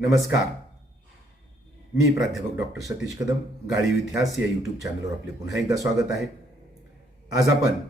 नमस्कार. मी प्राध्यापक डॉक्टर सतीश कदम गाळीव इतिहास या यूट्यूब चॅनलवर आपले पुन्हा एकदा स्वागत आहे. आज आपण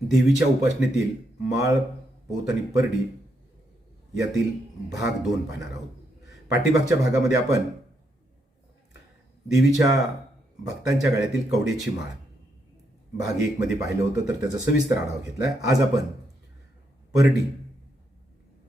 देवीच्या उपासनेतील माळ पोत आणि परडी यातील भाग दोन पाहणार आहोत. पाठीभागच्या भागामध्ये आपण देवीच्या भक्तांच्या गळ्यातील कवड्याची माळ भाग एकमध्ये पाहिलं होतं तर त्याचा सविस्तर आढावा घेतला आहे आज आपण परडी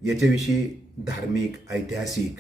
याच्याविषयी धार्मिक ऐतिहासिक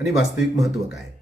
आणि वास्तविक महत्त्व काय?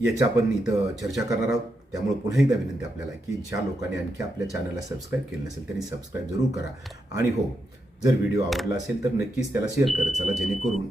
याच्या आपण इथं चर्चा करणार आहोत. त्यामुळे पुन्हा एकदा विनंती आपल्याला की ज्या लोकांनी आणखी आपल्या चॅनलला सबस्क्राईब केलं नसेल त्यांनी सबस्क्राईब जरूर करा. आणि हो जर व्हिडिओ आवडला असेल तर नक्कीच त्याला शेअर करत चला जेणेकरून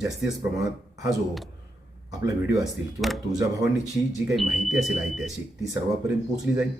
जास्तीत जास्त प्रमाणात हा जो आपला व्हिडिओ असतील किंवा तुळजाभवानीची जी काही माहिती असेल ऐतिहासिक ती सर्वांपर्यंत पोहोचली जाईल.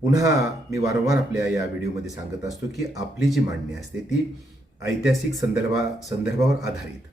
पुन्हा मी वारंवार आपल्या या व्हिडिओमध्ये सांगत असतो की आपली जी मांडणी असते ती ऐतिहासिक संदर्भा संदर्भावर आधारित.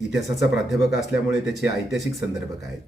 इतिहासाचा प्राध्यापक असल्यामुळे त्याचे ऐतिहासिक संदर्भ काय आहेत,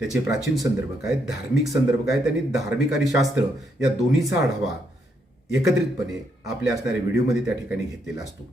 त्याचे प्राचीन संदर्भ काय आहेत, धार्मिक संदर्भ काय आहेत आणि धार्मिक आणि शास्त्र या दोन्हीचा आढावा एकत्रितपणे आपल्या असणाऱ्या व्हिडिओमध्ये त्या ठिकाणी घेतलेला असतो.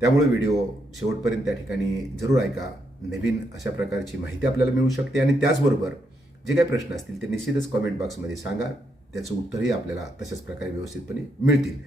त्यामुळे व्हिडिओ शेवटपर्यंत त्या ठिकाणी जरूर ऐका. नवीन अशा प्रकारची माहिती आपल्याला मिळू शकते आणि त्याचबरोबर जे काही प्रश्न असतील ते निश्चितच कॉमेंट बॉक्समध्ये सांगा. त्याचं उत्तरही आपल्याला तशाच प्रकारे व्यवस्थितपणे मिळतील.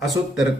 असो तर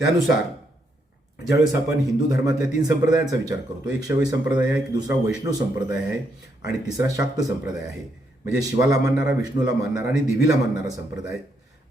त्यानुसार ज्यावेळेस आपण हिंदू धर्मातल्या तीन संप्रदायांचा विचार करतो एक शैव संप्रदाय आहे दुसरा वैष्णव संप्रदाय आहे आणि तिसरा शाक्त संप्रदाय आहे. म्हणजे शिवाला मानणारा विष्णूला मानणारा आणि देवीला मानणारा संप्रदाय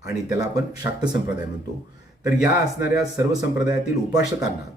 आणि त्याला आपण शाक्त संप्रदाय म्हणतो. तर या असणाऱ्या सर्व संप्रदायातील उपासकांना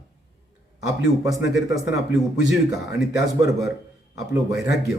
आपली उपासना करीत असताना आपली उपजीविका आणि त्याचबरोबर आपलं वैराग्य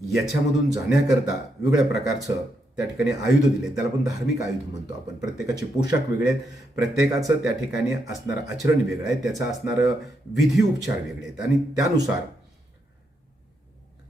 याच्यामधून जाण्याकरता वेगळ्या प्रकारचं त्या ठिकाणी आयुध दिले. त्याला पण धार्मिक आयुध म्हणतो आपण. प्रत्येकाचे पोशाख वेगळे आहेत. प्रत्येकाचं त्या ठिकाणी असणारं आचरण वेगळं आहे. त्याचा असणारं विधी उपचार वेगळे आहेत. आणि त्यानुसार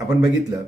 आपण बघितलं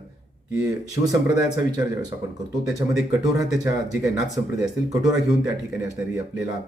की शिवसंप्रदायाचा विचार ज्यावेळेस आपण करतो त्याच्यामध्ये कटोरा त्याच्या जे काही नाथ संप्रदाय असतील कटोरा घेऊन त्या ठिकाणी असणारी आपल्याला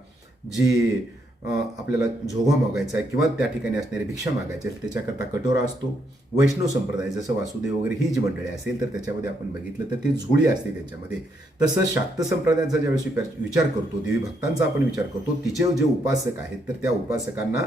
जी आपल्याला झोगा मागायचा आहे किंवा त्या ठिकाणी असणारी भिक्षा मागायची आहे त्याच्याकरता कटोरा असतो वैष्णव संप्रदाय जसं वासुदेव वगैरे ही जी मंडळी असेल तर त्याच्यामध्ये आपण बघितलं तर ती झोळी असते त्यांच्यामध्ये. तसं शाक्त संप्रदायाचा ज्यावेळेस विचार विचार करतो देवी भक्तांचा आपण विचार करतो तिचे जे उपासक आहेत तर त्या उपासकांना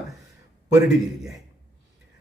परडी दिलेली आहे.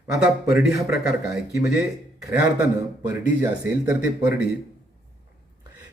आता परडी हा प्रकार काय? की म्हणजे खऱ्या अर्थानं परडी जे असेल तर ते परडी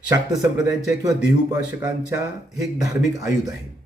शाक्त संप्रदायांच्या किंवा देवोपासकांच्या हे एक धार्मिक आयुध आहे.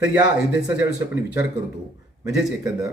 तर या अयोध्येचा ज्यावेळेस आपण विचार करतो म्हणजेच एकंदर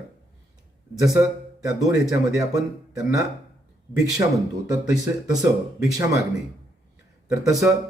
जसं त्या दोन ह्याच्यामध्ये आपण त्यांना भिक्षा म्हणतो तर तसं तसं भिक्षा मागणे तर तसं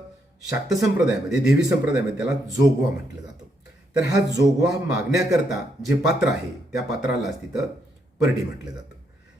शाक्त संप्रदायामध्ये देवी संप्रदायामध्ये त्याला जोगवा म्हटलं जातं. तर हा जोगवा मागण्याकरता जे पात्र आहे त्या पात्रालाच तिथं परडी म्हटलं जातं.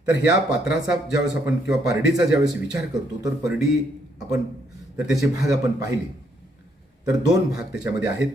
तर ह्या पात्राचा ज्यावेळेस आपण किंवा परडीचा ज्यावेळेस विचार करतो तर परडी आपण तर त्याचे भाग आपण पाहिले. तर दोन भाग त्याच्यामध्ये आहेत.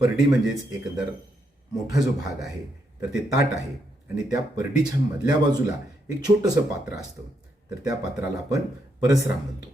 परडी म्हणजेच एकंदर मोठा जो भाग आहे तर ते ताट आहे. आणि त्या परडीच्या मधल्या बाजूला एक छोटंसं पात्र असतं. तर त्या पात्राला आपण परसराम म्हणतो.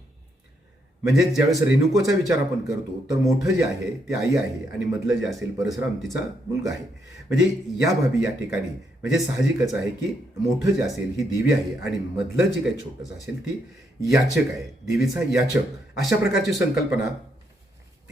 म्हणजेच ज्यावेळेस रेणुकोचा विचार आपण करतो तर मोठं जे आहे ते आई आहे आणि मधलं जे असेल परसराम तिचा मुलगा आहे. म्हणजे या बाबी या ठिकाणी म्हणजे साहजिकच आहे की मोठं जे असेल ही देवी आहे आणि मधलं जे काही छोटंसं असेल ती याचक आहे. देवीचा याचक. अशा प्रकारची संकल्पना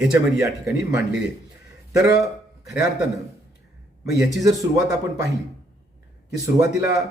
याच्यामध्ये या ठिकाणी मांडलेली आहे. तर खऱ्या अर्थानं मग याची जर सुरुवात आपण पाहिली की सुरुवातीला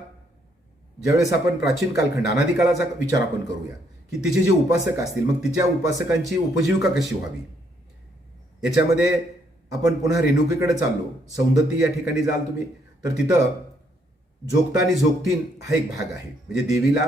ज्यावेळेस आपण प्राचीन कालखंड अनादिकाळाचा विचार आपण करूया की तिचे जे उपासक असतील मग तिच्या उपासकांची उपजीविका कशी व्हावी? याच्यामध्ये आपण पुन्हा रेणुकीकडे चाललो. सौंदती या ठिकाणी जाल तुम्ही. तर तिथं जोगता आणि जोगतीन हा एक भाग आहे. म्हणजे देवीला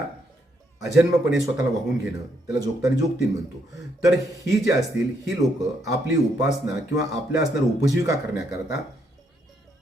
अजन्मपणे स्वतःला वाहून घेणं त्याला जोगता जोगतीन म्हणतो. तर ही जी असतील ही लोक आपली उपासना किंवा आपल्या असणाऱ्या उपजीविका करण्याकरता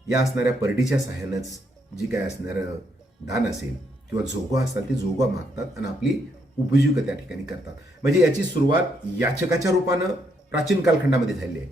या असणाऱ्या परडीच्या सहाय्यानंच जी काय असणारं दान असेल किंवा जोगवा असतात ते जोगवा मागतात आणि आपली उपजीविका त्या ठिकाणी करतात. म्हणजे याची सुरुवात याचकाच्या रूपानं प्राचीन कालखंडामध्ये झालेली आहे.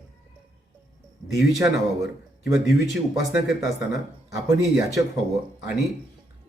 देवीच्या नावावर किंवा देवीची उपासना करत असताना आपणही याचक व्हावं आणि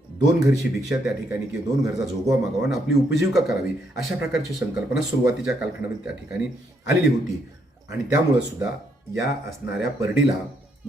दोन घरची भिक्षा त्या ठिकाणी किंवा दोन घरचा जोगवा मागावा आणि आपली उपजीविका करावी अशा प्रकारची संकल्पना सुरुवातीच्या कालखंडामध्ये त्या ठिकाणी आलेली होती. आणि त्यामुळं सुद्धा या असणाऱ्या परडीला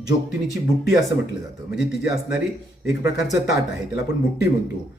जोगतिनीची बुट्टी असं म्हटलं जातं. म्हणजे तिची असणारी एक प्रकारचं ताट आहे त्याला आपण बुट्टी म्हणतो.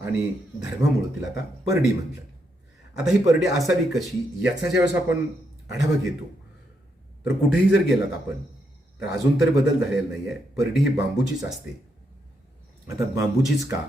आणि धर्मामुळं तिला आता परडी म्हटलं आता ही परडी असावी कशी? याचा ज्यावेळेस आपण आढावा घेतो तर कुठेही जर गेलात आपण तर अजून तरी बदल झालेला नाही आहे परडी ही बांबूचीच असते. आता बांबूचीच का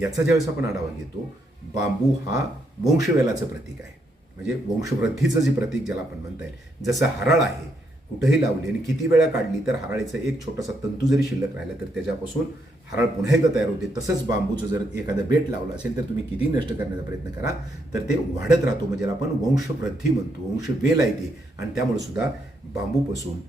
याचा ज्यावेळेस आपण आढावा घेतो बांबू हा वंशवेलाचं प्रतीक आहे. म्हणजे वंशवृद्धीचं जे प्रतीक ज्याला आपण म्हणता येईल जसं हराळ आहे कुठेही लावली आणि किती वेळा काढली तर हराळीचं एक छोटासा तंतू जरी शिल्लक राहिला तर त्याच्यापासून हराळ पुन्हा एकदा तयार होते. तसंच बांबूचं जर एखादं बेट लावलं असेल तर तुम्ही किती नष्ट करण्याचा प्रयत्न करा तर ते वाढत राहतो. म्हणजे आपण वंशवृद्धी म्हणतो वंशवेल आहे ती. आणि त्यामुळे सुद्धा बांबूपासून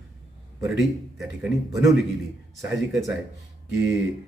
परडी त्या ठिकाणी बनवली गेली. साहजिकच आहे की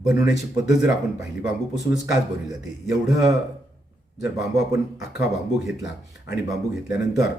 बनवण्याची पद्धत जर आपण पाहिली बांबूपासूनच काच बनवली जाते. एवढं जर बांबू आपण अख्खा बांबू घेतला आणि बांबू घेतल्यानंतर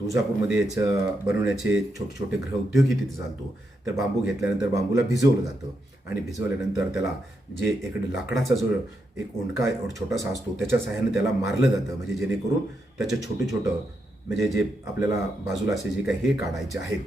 तुळजापूरमध्ये याचं बनवण्याचे छोटे छोटे गृह उद्योगही तिथे चालतो. तर बांबू घेतल्यानंतर बांबूला भिजवलं जातं आणि भिजवल्यानंतर त्याला जे एक लाकडाचा जो एक ओंडका छोटासा असतो त्याच्या सहाय्याने त्याला मारलं जातं. म्हणजे जेणेकरून त्याचं छोटं छोटं म्हणजे जे आपल्याला बाजूला असे जे काही हे काढायचे आहेत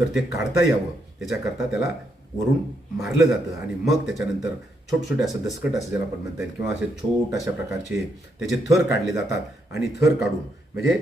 तर ते काढता यावं. त्याच्याकरता त्याला वरून मारलं जातं आणि मग त्याच्यानंतर छोट छोटे असं दसकट असं ज्याला आपण म्हणता येईल किंवा असे छोट अशा प्रकारचे त्याचे थर काढले जातात आणि थर काढून म्हणजे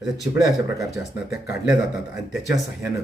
त्याच्या चिपळ्या अशा प्रकारच्या असतात त्या काढल्या जातात आणि त्याच्या साह्यानं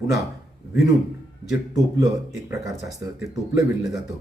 पुन्हा विणून जे टोपलं एक प्रकारचं असतं ते टोपलं विणलं जातं.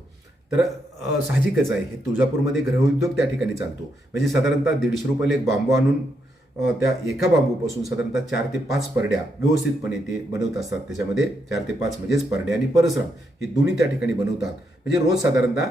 तर साहजिकच आहे. हे तुळजापूरमध्ये गृहउद्योग त्या ठिकाणी चालतो. म्हणजे साधारणतः दीडशे रुपयाला एक बांबू आणून त्या एका बांबूपासून साधारणतः चार ते पाच परड्या व्यवस्थितपणे ते बनवत असतात. त्याच्यामध्ये चार ते पाच म्हणजेच परड्या आणि परसराम हे दोन्ही त्या ठिकाणी बनवतात. म्हणजे रोज साधारणतः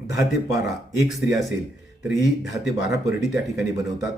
दहा ते बारा एक स्त्री असेल तर ही दहा ते बारा परडी त्या ठिकाणी बनवतात.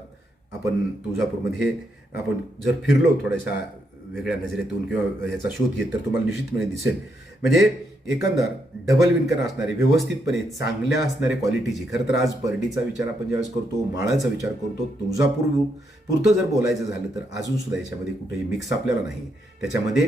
आपण तुळजापूरमध्ये आपण जर फिरलो थोड्याशा वेगळ्या नजरेतून किंवा याचा शोध घेत तर तुम्हाला निश्चितपणे दिसेल म्हणजे एकंदर डबल विणकर असणारे व्यवस्थितपणे चांगल्या असणाऱ्या क्वालिटीची खरं तर आज परडीचा विचार आपण ज्यावेळेस करतो माळाचा विचार करतो तुळजापूर पुरतं जर बोलायचं झालं तर अजून सुद्धा याच्यामध्ये कुठेही मिक्स आपल्याला नाही. त्याच्यामध्ये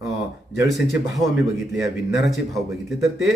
ज्यावेळेस त्यांचे भाव आम्ही बघितले या विणणाराचे भाव बघितले तर ते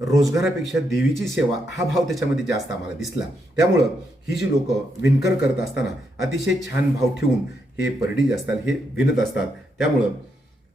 रोजगारापेक्षा देवीची सेवा हा भाव त्याच्यामध्ये जास्त आम्हाला दिसला. त्यामुळं ही जी लोक विणकर करत असताना अतिशय छान भाव ठेवून हे परडी जे असतात हे विणत असतात. त्यामुळं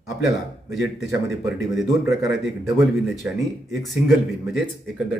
आपल्याला म्हणजे त्याच्यामध्ये परडीमध्ये दोन प्रकार आहेत एक डबल विनची आणि एक सिंगल विण म्हणजेच एकंदर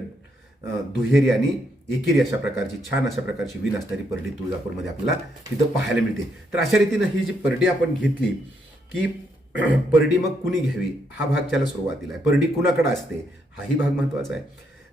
दुहेरी आणि एकेरी अशा प्रकारची छान अशा प्रकारची विण असणारी परडी तुळजापूरमध्ये आपल्याला तिथं पाहायला मिळते. तर अशा रीतीनं ही जी परडी आपण घेतली की परडी मग कुणी घ्यावी? हा भाग त्याला सुरुवातीला आहे. परडी कुणाकडे असते? हाही भाग महत्त्वाचा आहे.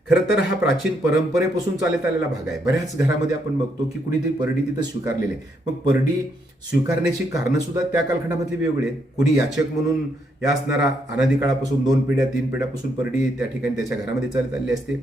खरं तर हा प्राचीन परंपरेपासून चालत आलेला भाग आहे. बऱ्याच घरामध्ये आपण बघतो की कुणीतरी परडी तिथं स्वीकारलेली आहे. मग परडी स्वीकारण्याची कारणं सुद्धा त्या कालखंडामधली वेगळी आहेत. कुणी याचक म्हणून या असणारा अनादी काळापासून दोन पिढ्या तीन पिढ्यापासून परडी त्या ठिकाणी त्याच्या घरामध्ये चालत आलेली असते.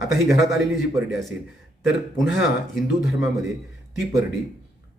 आता ही घरात आलेली जी परडी असेल तर पुन्हा हिंदू धर्मामध्ये ती परडी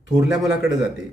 थोरल्या मुलाकडे जाते.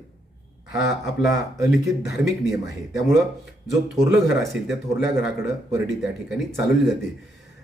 हा आपला अलिखित धार्मिक नियम आहे. त्यामुळं जो थोरलं घर असेल त्या थोरल्या घराकडं परडी त्या ठिकाणी चालवली जाते.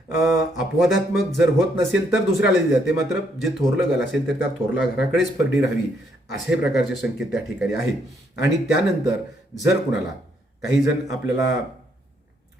अपवादात्मक जर होत नसेल तर दुसऱ्याला दिली जाते. मात्र जे थोरलं घर असेल तर त्या थोरला घराकडेच परडी राहावी असे प्रकारचे संकेत त्या ठिकाणी आहेत. आणि त्यानंतर जर कुणाला काही जण आपल्याला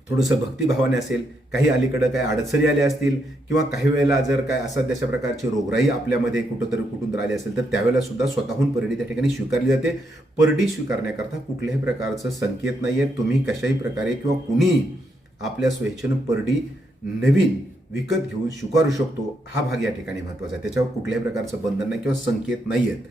थोडंसं भक्तिभावाने असेल काही अलीकडं काय अडचणी आल्या असतील किंवा काही वेळेला जर काय असाध्य अशा प्रकारची रोगराई आपल्यामध्ये कुठंतरी कुठून तर आली असेल तर त्यावेळेला सुद्धा स्वतःहून परडी त्या ठिकाणी स्वीकारली जाते. परडी स्वीकारण्याकरता कुठल्याही प्रकारचं संकेत नाही आहे तुम्ही कशाही प्रकारे किंवा कुणी आपल्या स्वेच्छेनं परडी नवीन विकत घेऊन स्वीकारू शकतो हा भाग या ठिकाणी महत्त्वाचा आहे. त्याच्यावर कुठल्याही प्रकारचं बंधन नाही किंवा संकेत नाही आहेत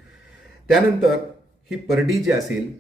त्यानंतर ही परडी जी असेल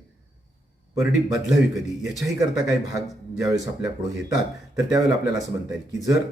परडी बदलावी कधी? याच्याही करता काही भाग ज्यावेळेस आपल्या पुढे येतात तर त्यावेळेला आपल्याला असं म्हणता येईल की जर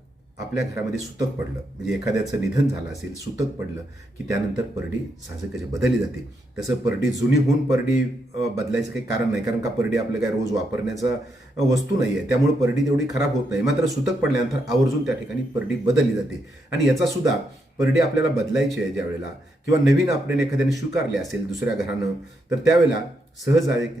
आपल्या घरामध्ये सुतक पडलं. म्हणजे एखाद्याचं निधन झालं असेल सुतक पडलं की त्यानंतर परडी साहजिकच बदलली जाते. तसं परडी जुनी होऊन परडी बदलायचं काही कारण नाही. कारण का परडी आपलं काय रोज वापरण्याचा वस्तू नाही आहे त्यामुळे परडी तेवढी खराब होत नाही. मात्र सुतक पडल्यानंतर आवर्जून त्या ठिकाणी परडी बदलली जाते. आणि याचा सुद्धा परडी आपल्याला बदलायची आहे ज्या वेळेला किंवा नवीन आपल्याला एखाद्याने स्वीकारले असेल दुसऱ्या घरानं तर त्यावेळेला सहज आहे की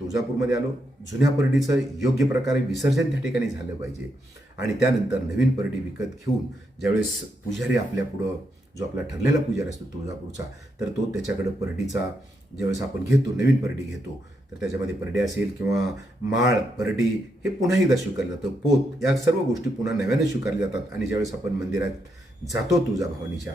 तुळजापूरमध्ये आलो. जुन्या परडीचं योग्य प्रकारे विसर्जन त्या ठिकाणी झालं पाहिजे. आणि त्यानंतर नवीन परडी विकत घेऊन ज्यावेळेस पुजारी आपल्या पुढं जो आपला ठरलेला पुजारी असतो तुळजापूरचा तर तो त्याच्याकडं परडीचा ज्यावेळेस आपण घेतो नवीन परडी घेतो तर त्याच्यामध्ये परडी असेल किंवा माळ परडी हे पुन्हा एकदा स्वीकारलं जातं. पोत या सर्व गोष्टी पुन्हा नव्याने स्वीकारल्या जातात आणि ज्यावेळेस आपण मंदिरात जातो तुळजाभवानीच्या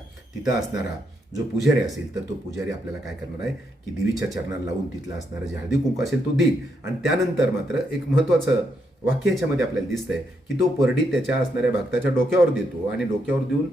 तिथं असणारा जो पुजारी असेल तर तो पुजारी आपल्याला काय करणार आहे? की देवीच्या चरणाला लावून तिथला असणारा जे हळदी कुंकू असेल तो देईल. आणि त्यानंतर मात्र एक महत्त्वाचं वाक्य याच्यामध्ये आपल्याला दिसतंय की तो परडी त्याच्या असणाऱ्या भक्ताच्या डोक्यावर देतो आणि डोक्यावर देऊन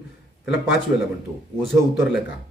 त्याला पाच वेळेला म्हणतो ओझं उतरलं का?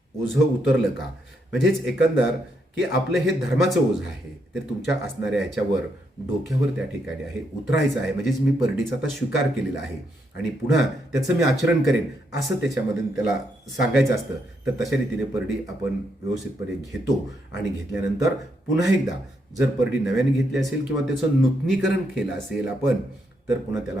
ओझं उतरलं का? म्हणजेच एकंदर की आपलं हे धर्माचं ओझ आहे. तर तुमच्या असणाऱ्या याच्यावर डोक्यावर त्या ठिकाणी आहे उतरायचं आहे. म्हणजेच मी परडीचा आता स्वीकार केलेला आहे. आणि पुन्हा त्याचं मी आचरण करेन असं त्याच्यामध्ये त्याला सांगायचं असतं. तर तशा रीतीने परडी आपण व्यवस्थितपणे घेतो. आणि घेतल्यानंतर पुन्हा एकदा जर परडी नव्याने घेतली असेल किंवा त्याचं नूतनीकरण केलं असेल आपण तर पुन्हा त्याला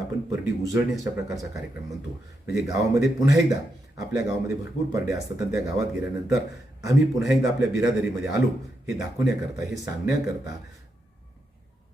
आपण परडी उजळणे अशा प्रकारचा कार्यक्रम म्हणतो. म्हणजे गावामध्ये पुन्हा एकदा आपल्या गावामध्ये भरपूर परडे असतात आणि त्या गावात गेल्यानंतर आम्ही पुन्हा एकदा आपल्या बिरादरीमध्ये आलो हे दाखवण्याकरता हे सांगण्याकरता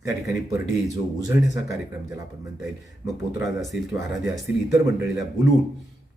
त्या ठिकाणी परडी जो उजळण्याचा कार्यक्रम ज्याला आपण म्हणता येईल मग पोतराज असतील किंवा आराध्य असतील इतर मंडळीला बोलून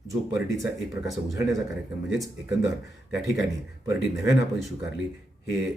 जो परडीचा एक प्रकारचा उजळण्याचा कार्यक्रम म्हणजेच एकंदर त्या ठिकाणी परडी नव्यानं आपण स्वीकारली. हे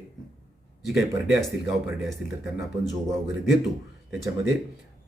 जी काही परडे असतील गाव परडे असतील तर त्यांना आपण जोगा वगैरे देतो. त्याच्यामध्ये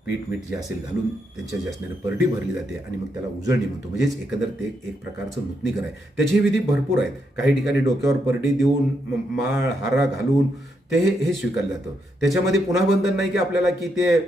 पीठ मीठ जे असेल घालून त्यांच्या जे परडी भरली जाते आणि मग त्याला उजळणी म्हणतो. म्हणजेच एकंदर ते एक प्रकारचं नूतनीकरण आहे. त्याची विधी भरपूर आहेत. काही ठिकाणी डोक्यावर परडी देऊन माळ हारा घालून ते हे हे स्वीकारलं जातं. त्याच्यामध्ये पुन्हा बंधन नाही की आपल्याला की ते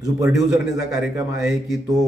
जो परडी उजळण्याचा कार्यक्रम आहे की तो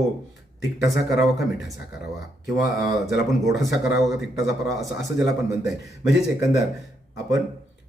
तिकटाचा करावा का मिठाचा करावा? किंवा ज्याला आपण गोडाचा करावा का तिखटाचा करावा असं असं ज्याला आपण म्हणताय. म्हणजेच एकंदर आपण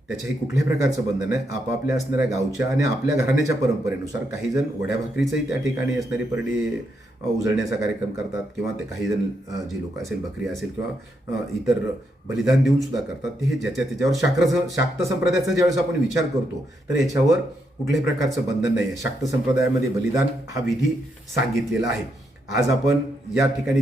त्याच्याही कुठल्याही प्रकारचं बंधन आहे आपापल्या असणाऱ्या गावच्या आणि आपल्या घराण्याच्या परंपरेनुसार काही जण वड्या भाकरीचंही त्या ठिकाणी असणारी परडी उजळण्याचा कार्यक्रम करतात किंवा ते काही जण जी लोक असेल बकरी असेल किंवा इतर बलिदान देऊन सुद्धा करतात. ते हे ज्याच्या त्याच्यावर शाक्र शाक्त संप्रदायाचा ज्यावेळेस आपण विचार करतो तर याच्यावर कुठल्याही प्रकारचं बंधन नाही आहे शाक्त संप्रदायामध्ये बलिदान हा विधी सांगितलेला आहे. आज आपण या ठिकाणी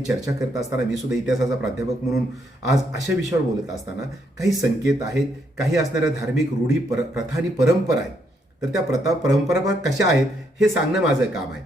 चर्चा करत असताना मी सुद्धा इतिहासाचा प्राध्यापक म्हणून आज अशा विषयावर बोलत असताना काही संकेत आहेत काही असणाऱ्या धार्मिक रूढी पर प्रथा आणि परंपरा आहेत. तर त्या प्रथा परंपरा कशा आहेत हे सांगणं माझं काम आहे.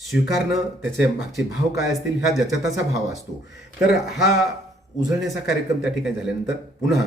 स्वीकारणं त्याचे मागचे भाव काय असतील ह्या ज्याच्या त्याचा भाव असतो. तर हा उजळण्याचा कार्यक्रम त्या ठिकाणी झाल्यानंतर पुन्हा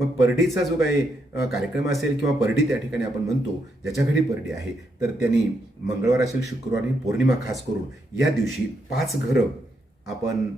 मग परडीचा जो काही कार्यक्रम असेल किंवा परडी त्या ठिकाणी आपण म्हणतो ज्याच्या घरी परडी आहे तर त्यांनी मंगळवार असेल शुक्रवार आणि पौर्णिमा खास करून या दिवशी पाच घरं आपण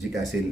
जी काय असेल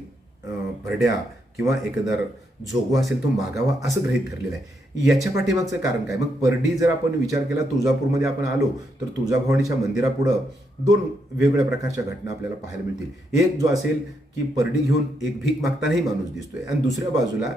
परड्या किंवा एकंदर जोगवा असेल तो मागावा असं गृहित धरलेलं आहे. याच्या पाठीमागचं कारण काय? मग परडी जर आपण विचार केला तुळजापूरमध्ये आपण आलो तर तुळजाभवानीच्या मंदिरापुढं दोन वेगवेगळ्या प्रकारच्या घटना आपल्याला पाहायला मिळतील. एक जो असेल की परडी घेऊन एक भीक मागतानाही माणूस दिसतोय आणि दुसऱ्या बाजूला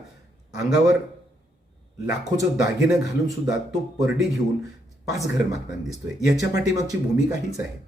अंगावर लाखोचं दागिनं घालून सुद्धा तो परडी घेऊन पाच घर मागताना दिसतोय. याच्या पाठीमागची भूमिका हीच आहे.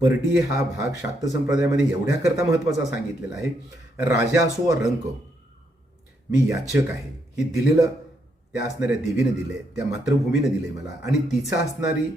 परडी हा भाग शाक्त संप्रदायामध्ये एवढ्याकरता महत्त्वाचा सांगितलेला आहे. राजा असो वा रंक मी याचक आहे. हे दिलेलं त्या असणाऱ्या देवीनं दिले त्या मातृभूमीनं दिले मला. आणि तिचा असणारी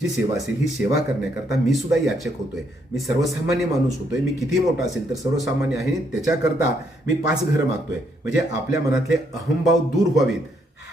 जी सेवा असेल ही सेवा करण्याकरता मी सुद्धा याचक होतोय. मी सर्वसामान्य माणूस होतोय. मी किती मोठा असेल तर सर्वसामान्य आहे आणि त्याच्याकरता मी पाच घरं मागतोय. म्हणजे आपल्या मनातले अहंभाव दूर व्हावेत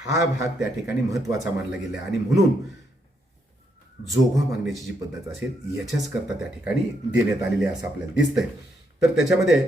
हा भाग त्या ठिकाणी महत्त्वाचा मानला गेला आहे आणि म्हणून जोगा मागण्याची जी पद्धत असेल याच्याच करता त्या ठिकाणी देण्यात आलेली आहे असं आपल्याला दिसतंय. तर त्याच्यामध्ये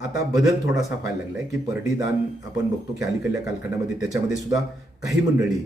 आता बदल थोडासा व्हायला लागलाय की परडी दान आपण बघतो की अलीकडल्या कालखंडामध्ये त्याच्यामध्ये सुद्धा काही मंडळी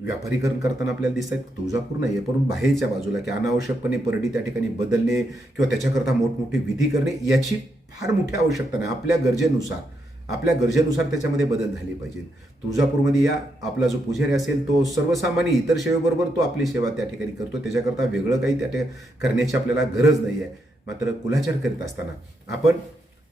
व्यापारीकरण करताना आपल्याला दिसत आहेत तुळजापूर नाही आहे परंतु बाहेरच्या बाजूला की अनावश्यकपणे परडी त्या ठिकाणी बदलणे किंवा त्याच्याकरता मोठमोठे विधी करणे याची फार मोठी आवश्यकता नाही. आपल्या गरजेनुसार आपल्या गरजेनुसार त्याच्यामध्ये बदल झाले पाहिजेत. तुळजापूरमध्ये या आपला जो पुजारी असेल तो सर्वसामान्य इतर सेवेबरोबर तो आपली सेवा त्या ठिकाणी करतो. त्याच्याकरता वेगळं काही त्या ठिकाणी करण्याची आपल्याला गरज नाही आहे मात्र कुलाचार करीत असताना आपण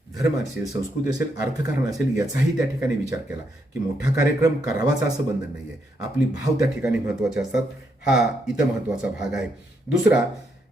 धर्म असेल संस्कृती असेल अर्थकारण असेल याचाही त्या ठिकाणी विचार केला की मोठा कार्यक्रम करावाचा असं बंधन नाही आहे आपली भाव त्या ठिकाणी महत्त्वाचे असतात. हा इथं महत्त्वाचा भाग आहे. दुसरा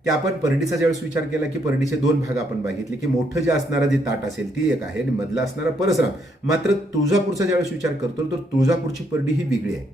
की आपण परडीचा ज्यावेळेस विचार केला की परडीचे दोन भाग आपण बघितले की मोठं जे असणारं जे ताट असेल ती एक आहे आणि मधला असणारा परसराम. मात्र तुळजापूरचा ज्यावेळेस विचार करतो तर तुळजापूरची परडी ही वेगळी आहे.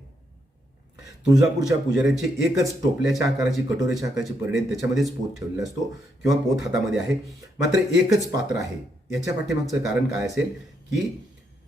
तुळजापूरच्या पुजाऱ्यांची एकच टोपल्याच्या आकाराची कटोऱ्याच्या आकाराची परडी त्याच्यामध्येच पोत ठेवलेला असतो किंवा पोत हातामध्ये आहे. मात्र एकच पात्र आहे. याच्या पाठीमागचं कारण काय असेल की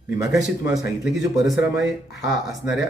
मी मगाशी तुम्हाला सांगितलं की जो परशुराम हा असणाऱ्या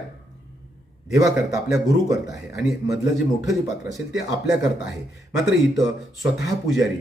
देवाकरता आपल्या गुरुकरता आहे आणि मधलं जे मोठं जे पात्र असेल ते आपल्याकरता आहे. मात्र इथं स्वतः पुजारी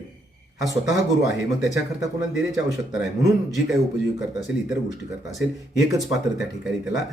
हा स्वतः गुरु आहे मग त्याच्याकरता कोणाला देण्याची आवश्यकता नाही. म्हणून जी काही उपजीव करता असेल इतर गोष्टी करता असेल एकच पात्र त्या ठिकाणी त्याला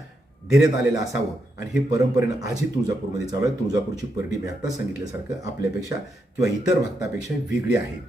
देण्यात आलेलं असावं. आणि हे परंपरेनं आजही तुळजापूरमध्ये चालू आहे. तुळजापूरची परडी मी आत्ताच सांगितल्यासारखं आपल्यापेक्षा किंवा इतर भक्तापेक्षा वेगळी आहे.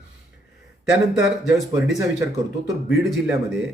त्यानंतर ज्यावेळेस परडीचा विचार करतो तर बीड जिल्ह्यामध्ये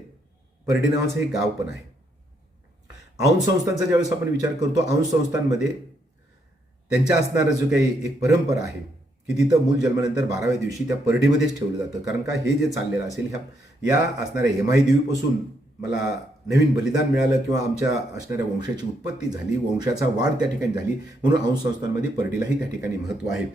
परडी नावाचं एक गाव पण आहे. औंध संस्थांचा ज्यावेळेस आपण विचार करतो औंध संस्थांमध्ये त्यांच्या असणारं जो काही एक परंपरा आहे की तिथं मूल जन्मानंतर बाराव्या दिवशी त्या परडीमध्येच ठेवलं जातं. कारण का हे जे चाललेलं असेल ह्या या असणाऱ्या हेमाई देवीपासून मला नवीन बलिदान मिळालं किंवा आमच्या असणाऱ्या वंशाची उत्पत्ती झाली वंशाचा वाढ त्या ठिकाणी झाली म्हणून अंश संस्थांमध्ये परडीलाही त्या ठिकाणी महत्त्व आहे.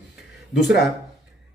दुसरा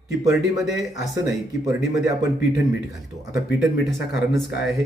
की परडीमध्ये असं नाही की परडीमध्ये आपण पीठ आणि मीठ घालतो. आता पीठ आणि मिठाचं कारणच काय आहे?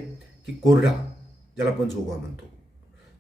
की कोरडा ज्याला आपण जोगवा म्हणतो.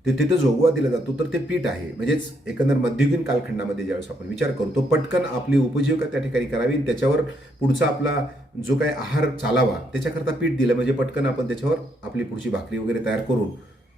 ते तिथं जोगवा दिला जातो तर ते पीठ आहे. म्हणजेच एकंदर मध्ययुगीन कालखंडामध्ये ज्यावेळेस आपण विचार करतो पटकन आपली उपजीविका त्या ठिकाणी करावी त्याच्यावर पुढचा आपला जो काही आहार चालावा त्याच्याकरता पीठ दिलं. म्हणजे पटकन आपण त्याच्यावर आपली पुढची भाकरी वगैरे तयार करून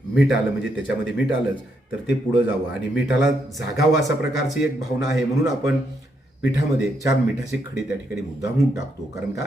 मीठ आलं म्हणजे त्याच्यामध्ये मीठ आलंच तर ते पुढं जावं. आणि मिठाला जागावं असा प्रकारची एक भावना आहे म्हणून आपण पिठामध्ये चार मिठाचे खडे त्या ठिकाणी मुद्दामून टाकतो. कारण का?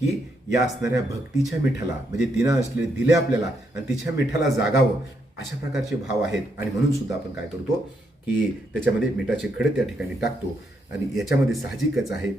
की या असणाऱ्या भक्तीच्या मिठाला म्हणजे तिनं असले दिले आपल्याला आणि तिच्या मिठाला जागावं अशा प्रकारचे भाव आहेत. आणि म्हणून सुद्धा आपण काय करतो की त्याच्यामध्ये मिठाचे खडे त्या ठिकाणी टाकतो. आणि याच्यामध्ये साहजिकच आहे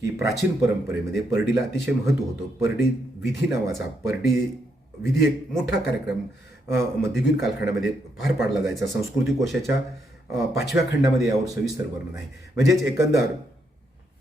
की प्राचीन परंपरेमध्ये परडीला अतिशय महत्त्व होतं. परडी विधी नावाचा परडी विधी एक मोठा कार्यक्रम अ, मध्ययुगीन कालखंडामध्ये पार पाडला जायचा. संस्कृती कोशाच्या पाचव्या खंडामध्ये यावर सविस्तर वर्णन आहे. म्हणजेच एकंदर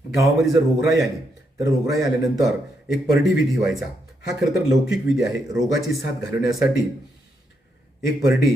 गावामध्ये जर रोगराई आली तर रोगराई आल्यानंतर एक परडी विधी व्हायचा. हा खरं तर लौकिक विधी आहे. रोगाची साथ घालवण्यासाठी एक परडी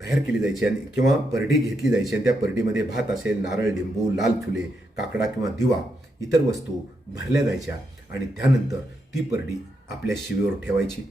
तयार केली जायची आणि किंवा परडी घेतली जायची आणि त्या परडीमध्ये भात असेल नारळ लिंबू लाल फुले काकडा किंवा दिवा इतर वस्तू भरल्या जायच्या आणि त्यानंतर ती परडी आपल्या शिवेवर ठेवायची.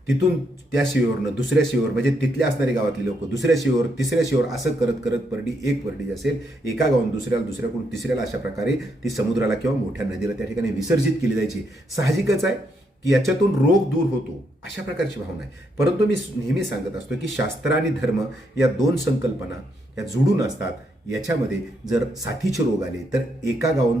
तिथून त्या शिवेवरनं दुसऱ्या शिवेवर म्हणजे तिथल्या असणारे गावातले लोक दुसऱ्या शिवेवर तिसऱ्या शिवेवर असं करत करत परडी एक परडी जी असेल एका गावाहून दुसऱ्याला दुसऱ्याकडून तिसऱ्याला अशा प्रकारे ती समुद्राला किंवा मोठ्या नदीला त्या ठिकाणी विसर्जित केली जायची. साहजिकच आहे की याच्यातून रोग दूर होतो अशा प्रकारची भावना आहे. परंतु मी नेहमी सांगत असतो की शास्त्र आणि धर्म या दोन संकल्पना या जुडून असतात. याच्यामध्ये जर साथीचे रोग आले तर एका गावाहून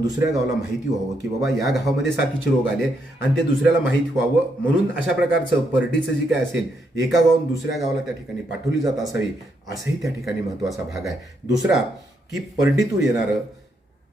दुसऱ्या गावाला माहिती व्हावं की बाबा या गावामध्ये साथीचे रोग आले आणि ते दुसऱ्याला माहिती व्हावं म्हणून अशा प्रकारचं परडीचं जे काय असेल एका गावाहून दुसऱ्या गावाला त्या ठिकाणी पाठवली जात असावी असंही त्या ठिकाणी महत्त्वाचा भाग आहे. दुसरा की परडीतून येणारं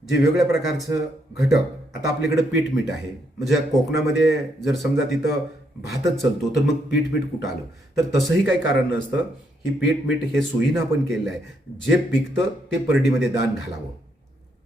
जे वेगळ्या प्रकारचं घटक आता आपल्याकडे पीठ मीठ आहे. म्हणजे कोकणामध्ये जर समजा तिथं भातच चलतो तर मग पीठ मीठ कुठं आलं? तर तसंही काही कारण नसतं. की पीठ मीठ हे सोयीनं आपण केलेलं आहे. जे पिकतं ते परडीमध्ये दान घालावं.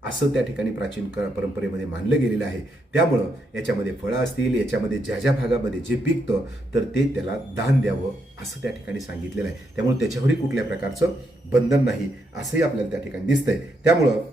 असं त्या ठिकाणी प्राचीन क परंपरेमध्ये मानलं गेलेलं आहे. त्यामुळं याच्यामध्ये फळं असतील याच्यामध्ये ज्या ज्या भागामध्ये जे पिकतं तर ते त्याला दान द्यावं असं त्या ठिकाणी सांगितलेलं आहे. त्यामुळे त्याच्यावरही कुठल्या प्रकारचं बंधन नाही असंही आपल्याला त्या ठिकाणी दिसतंय. त्यामुळं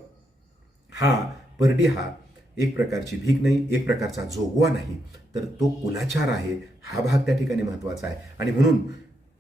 हा परडी हा एक प्रकारची भीक नाही एक प्रकारचा जोगवा नाही. तर तो कुलाचार आहे. हा भाग त्या ठिकाणी महत्त्वाचा आहे. आणि म्हणून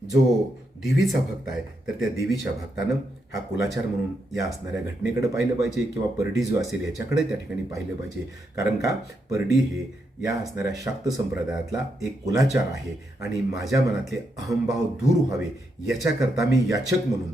जो देवीचा भक्त आहे तर त्या देवीच्या भक्तानं हा कुलाचार म्हणून या असणाऱ्या घटनेकडे पाहिलं पाहिजे किंवा परडी जो असेल याच्याकडे त्या ठिकाणी पाहिलं पाहिजे. कारण का? परडी हे या असणाऱ्या शाक्त संप्रदायातला एक कुलाचार आहे आणि माझ्या मनातले अहंभाव दूर व्हावे याच्याकरता मी याचक म्हणून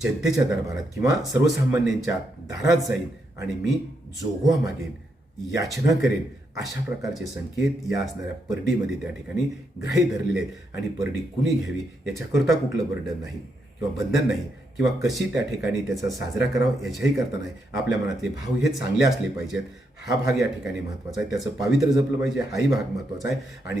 जनतेच्या दरबारात किंवा सर्वसामान्यांच्या दारात जाईन आणि मी जोगवा मागेन याचना करेन अशा प्रकारचे संकेत या असणाऱ्या परडीमध्ये त्या ठिकाणी ग्राही धरलेले आहेत. आणि परडी कुणी घ्यावी याच्याकरता कुठलं बर्डन नाही किंवा बंधन नाही किंवा कशी त्या ठिकाणी त्याचा साजरा करावा याच्याही करता नाही. आपल्या मनातले भाव हे चांगले असले पाहिजेत. हा भाग या ठिकाणी महत्त्वाचा आहे. त्याचं पावित्र्य जपलं पाहिजे. हाही भाग महत्त्वाचा आहे. आणि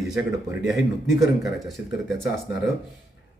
ज्याच्याकडे परडी आहे नूतनीकरण करायचं असेल तर त्याचं असणारं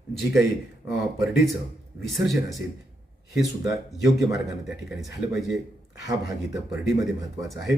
जी काही परडीचं विसर्जन असेल हे सुद्धा योग्य मार्गाने त्या ठिकाणी झालं पाहिजे. हा भाग इथं परडीमध्ये महत्त्वाचा आहे.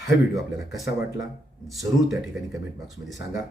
हा व्हिडिओ आपल्याला कसा वाटला जरूर त्या ठिकाणी कमेंट बॉक्समध्ये सांगा.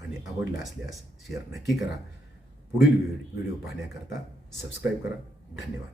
आणि आवडला असल्यास शेअर नक्की करा. पुढील व्हिडिओ व्हिडिओ पाहण्याकरता सबस्क्राईब करा. धन्यवाद.